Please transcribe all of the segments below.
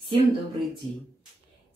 Всем добрый день!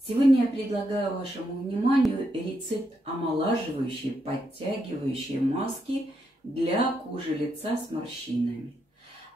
Сегодня я предлагаю вашему вниманию рецепт омолаживающей, подтягивающей маски для кожи лица с морщинами.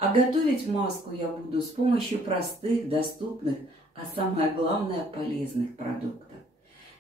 А готовить маску я буду с помощью простых, доступных, а самое главное полезных продуктов.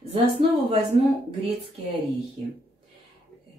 За основу возьму грецкие орехи.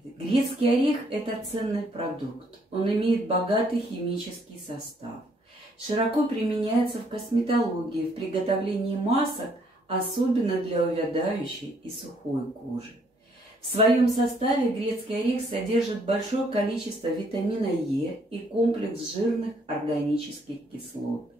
Грецкий орех – это ценный продукт. Он имеет богатый химический состав. Широко применяется в косметологии, в приготовлении масок, особенно для увядающей и сухой кожи. В своем составе грецкий орех содержит большое количество витамина Е и комплекс жирных органических кислот.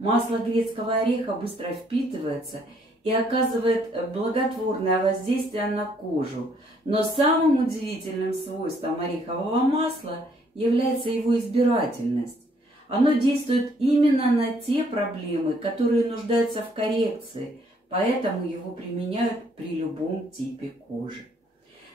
Масло грецкого ореха быстро впитывается и оказывает благотворное воздействие на кожу. Но самым удивительным свойством орехового масла является его избирательность. Оно действует именно на те проблемы, которые нуждаются в коррекции, поэтому его применяют при любом типе кожи.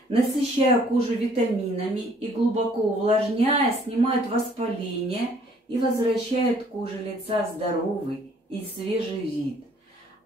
Насыщая кожу витаминами и глубоко увлажняя, снимает воспаление и возвращает коже лица здоровый и свежий вид.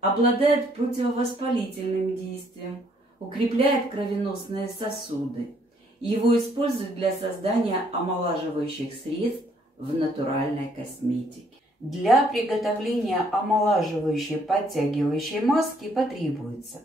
Обладает противовоспалительным действием, укрепляет кровеносные сосуды. Его используют для создания омолаживающих средств в натуральной косметике. Для приготовления омолаживающей подтягивающей маски потребуется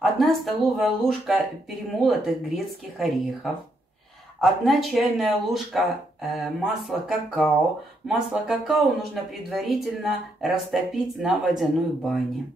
1 столовая ложка перемолотых грецких орехов, 1 чайная ложка э, масла какао. Масло какао нужно предварительно растопить на водяной бане.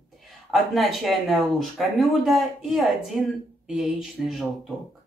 1 чайная ложка меда и 1 яичный желток.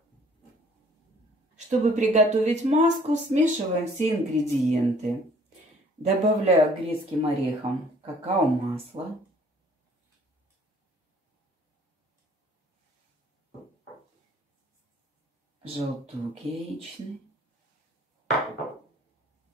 Чтобы приготовить маску, смешиваем все ингредиенты. Добавляю грецким орехам какао-масло. Желток яичный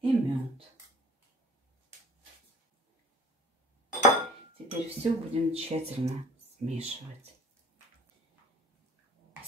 и мед. Теперь все будем тщательно смешивать.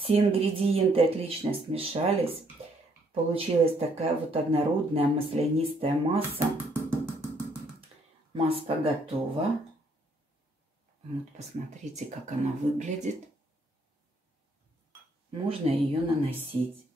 Все ингредиенты отлично смешались. Получилась такая вот однородная маслянистая масса. Маска готова. Вот посмотрите, как она выглядит. Можно ее наносить.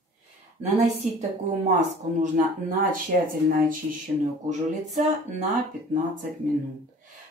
Наносить такую маску нужно на тщательно очищенную кожу лица на 15 минут.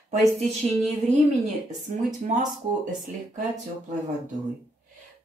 По истечении времени смыть маску слегка теплой водой.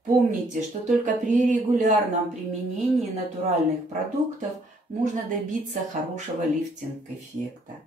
Помните, что только при регулярном применении натуральных продуктов можно добиться хорошего лифтинг-эффекта,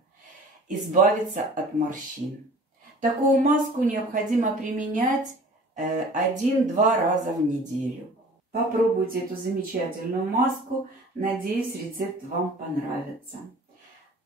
избавиться от морщин. Такую маску необходимо применять э, один-два раза в неделю. Попробуйте эту замечательную маску. Надеюсь, рецепт вам понравится.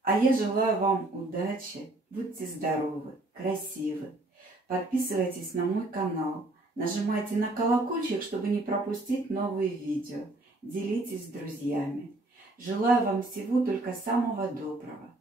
А я желаю вам удачи. Будьте здоровы, красивы. Подписывайтесь на мой канал. Нажимайте на колокольчик, чтобы не пропустить новые видео. Делитесь с друзьями. Желаю вам всего только самого доброго.